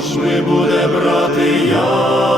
ж ми буде брати я.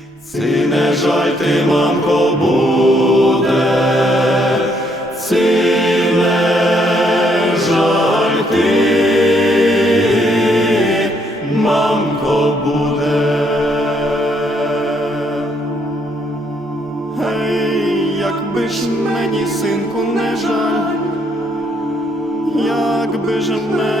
Боже мене.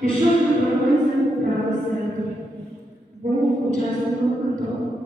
пішов до промовцем у праве серце, був учасником АТО.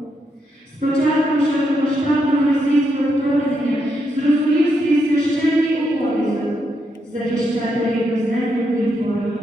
Спочатку широкомасштабного російського вторгнення зрозумів свій священний обов'язок захищати рівну землю від ворога.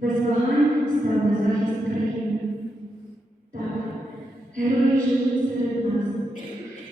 Без вагань став на захист країни. Так, герої жили серед нас.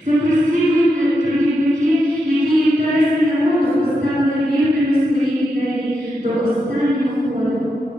Це прислівні трудівники, які інтереси народу поставили вірними своїй ідеї до останнього ходу.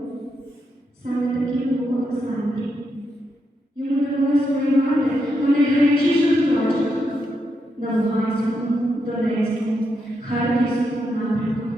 Саме таким був Олександр. Йому довелося воювати у найгарячіших точках на Луганському, Донецькому, Харківському напрямку,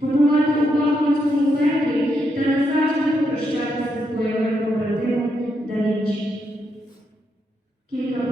побувати у Бахмутському пеклі та назавжди прощатися з бойовими.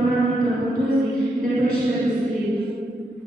пораній та потузі не прощає слів,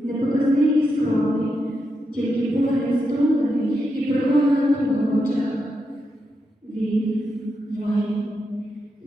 не показний і скромний, тільки вогень струлений і прихована туга в очах. Він воїн,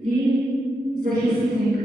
він захисник,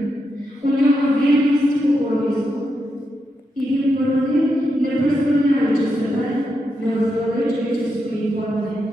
у нього вірність у обов'язку, і він боронив, не прославляючи себе, не розвеличуючи свої плани.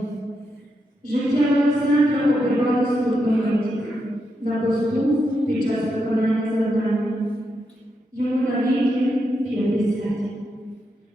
Життя Олександра обривало службою матір на посту під час виконання.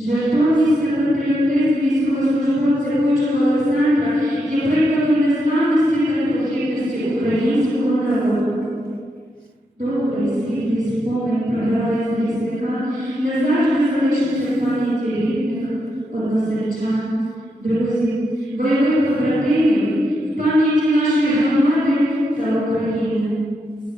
Жертовність та патріотизм військовослужбовця Кучого Олександра є прикладом незламності та непохитності українського народу. Добрий світлий спомин про героя не завжди залишиться пам'яті рідних, односельчан, друзів,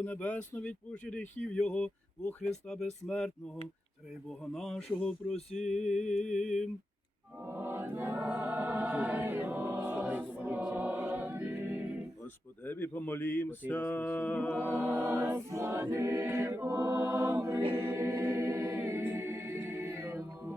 Царство Небесне, відпущи гріхів Його, у Христа безсмертного, Трей Бога нашого просім. Господеві помолімся.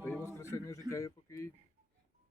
Та й воскресення життя і покій.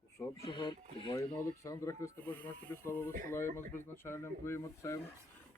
Усопшого воїна Олександра Христа Боже тобі славу висилаємо з безначальним Твоїм Отцем,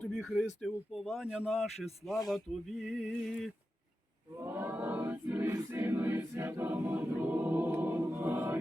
тобі, Христе, уповання наше, слава тобі. Отцю і сину і святому Духові,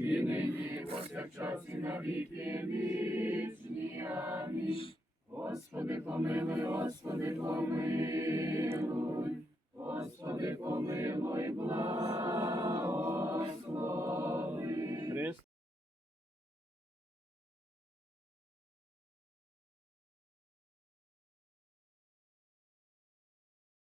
і нині посвячався на віки вічні. Амінь. Господи, помилуй, Господи, помилуй, Господи, помилуй, благослови.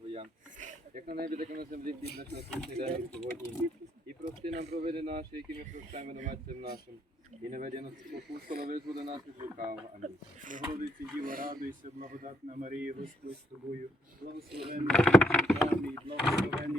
Твоя. Як на небі, так і на землі хліб наш насущний дай нам сьогодні. І прости нам провини наші, які ми прощаємо винуватцям нашим. І не веди нас у але визволи нас від лукавого. Амінь. Богородиці Діва, радуйся, благодатна Марія, Господь з тобою, благословенний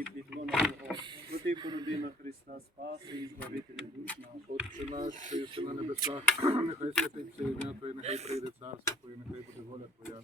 плід лона Твого, бо ти породила Христа Спаси і Збавителя душ наших. Отче наш, що єси на небесах, нехай святиться ім'я Твоє, нехай прийде царство Твоє, нехай буде воля Твоя,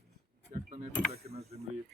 як на небі, так і на землі.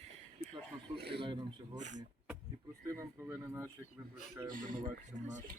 І наш насущний дай нам сьогодні, і прости нам провини наші, як ми прощаємо винуватцям нашим.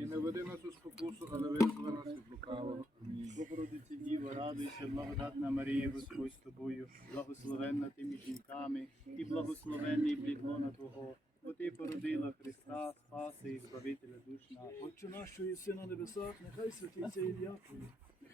І не веди нас у спокусу, але визволи нас від лукавого. Амінь. Богородиці Діва, радуйся, благодатна Марія, Господь з тобою, благословенна ти між жінками і благословенний плід лона Твого, бо ти породила Христа, Спаси і Збавителя душ наших. Отче наш, що єси на небесах, нехай святиться ім'я Твоє,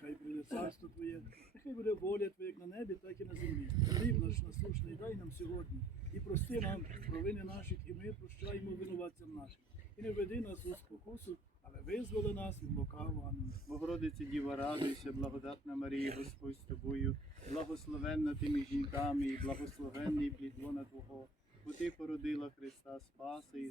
нехай прийде царство Твоє, нехай буде воля Твоя як на небі, так і на землі. Хліб наш насущний дай нам сьогодні, і прости нам провини наші, і ми прощаємо винуватцям нашим. І не веди нас у спокусу, але визволи нас від лукавого. Богородиці Діва, радуйся, благодатна Марія, Господь з тобою, благословенна ти між жінками, і благословенний плід лона Твого, бо ти породила Христа Спаси і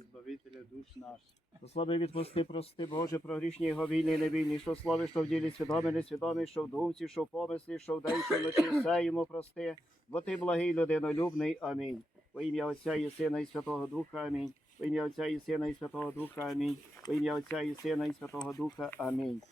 Збавителя душ наших. Слави відпусти, прости, Боже, про грішні його вільні і невільні, що слави, що в ділі свідомі, несвідомі, що в думці, що в помислі, що в день, що вночі, все йому прости, бо ти благий людинолюбний. Амінь. Во ім'я Отця і Сина і Святого Духа. Амінь. Во ім'я Отця і Сина і Святого Духа. Амінь. Во ім'я Отця і Сина і Святого Духа. Амінь.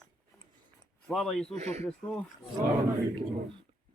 Слава Ісусу Христу! Слава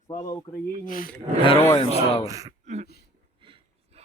Слава Україні! Героям слава!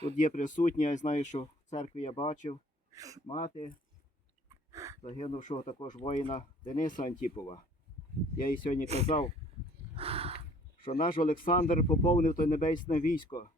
Тут є присутня, я знаю, що в церкві я бачив мати загинувшого також воїна Дениса Антіпова. Я їй сьогодні казав, що наш Олександр поповнив то небесне військо,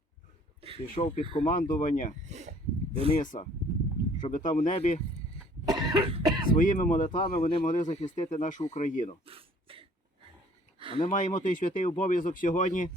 пішов під командування Дениса, щоб там в небі своїми молитвами вони могли захистити нашу Україну. А ми маємо той святий обов'язок сьогодні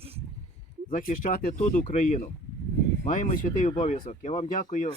захищати тут Україну. Маємо святий обов'язок. Я вам дякую,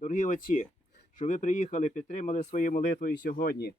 дорогі отці, що ви приїхали, підтримали своєю молитвою сьогодні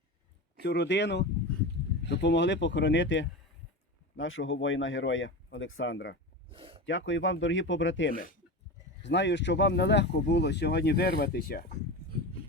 цю родину, допомогли похоронити нашого воїна-героя Олександра. Дякую вам, дорогі побратими. Знаю, що вам нелегко було сьогодні вирватися,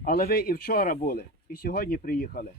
але ви і вчора були, і сьогодні приїхали.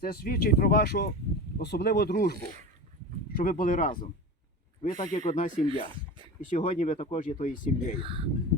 Це свідчить про вашу особливу дружбу, що ви були разом. Ви так як одна сім'я. І сьогодні ви також є тою сім'єю.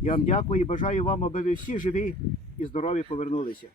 Я вам дякую і бажаю вам, аби ви всі живі і здорові повернулися.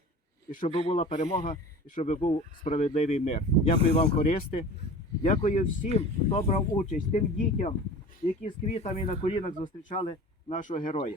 І щоб була перемога, і щоб був справедливий мир. Дякую вам, хористи. Дякую всім, хто брав участь, тим дітям, які з квітами на колінах зустрічали нашого героя.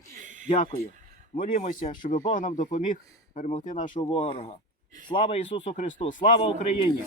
Дякую. Молімося, щоб Бог нам допоміг перемогти нашого ворога. Слава Ісусу Христу! Слава Україні!